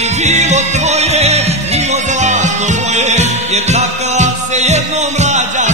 bi bilo tvoje, bilo zlato moje, jer taka se jednom rađa.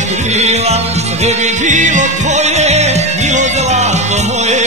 Krila, sve bi bilo tvoje, milo zlato moje.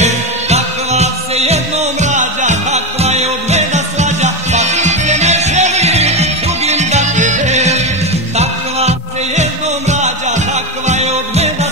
Takva se jednom rađa, takva je od meda slađa, pa srce ne želi drugim da te deli. Takva se jednom rađa, takva je od meda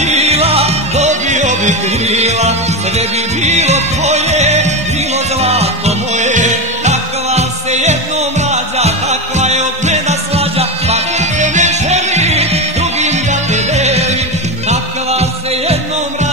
bila, dobio bi krila, sve bi bilo tvoje, bilo zlato moje. Takva se jednom rađa, takva je od meda slađa, pa srce ne želi drugim da te deli. Takva se jednom rađa,